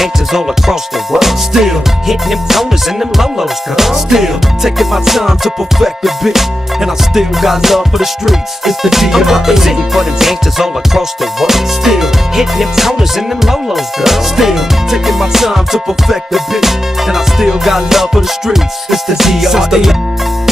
gangsters all across the world. Still, Hitting them corners and them lolos, girl. still taking my time to perfect the beat, and I still got love for the streets. It's the I'm D.R.E. representing for the gangsters all across the world. Still, Hitting them corners and them lolos, girl. still taking my time to perfect the beat, and I still got love for the streets. It's the D.R.E.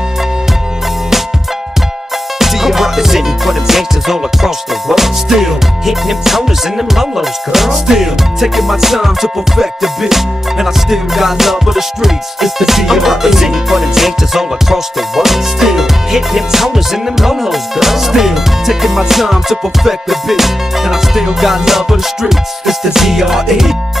the. Still, Hitting them corners and them lolos, girl. still taking my time to perfect the bit, and I still got love for the streets. It's the I'm D.R.E. representing for the gangsters all across the world. Still, Hitting them corners and them lolos, girl. still taking my time to perfect the bit, and I still got love for the streets. It's the D.R.E.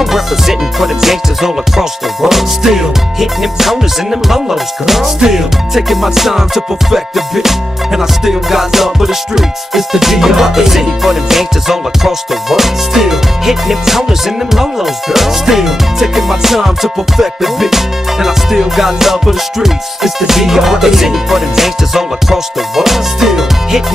I'm representing for the gangsters all across the world. Still, Hitting them corners and them lolos, girl. still taking my time to perfect the beat, and I still got love for the streets. It's the I'm D.R.E. representing for the gangsters all across the world. Still, Hitting them corners and them lolos, girl. still taking my time to perfect the beat, and I still got love for the streets. It's the I'm D.R.E. representing for the gangsters all across the world. Still, Hitting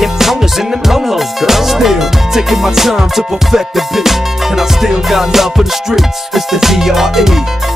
them corners and them lolos, girl. still taking my time to perfect the beat, and I still got love for the streets. It's the D.R.E.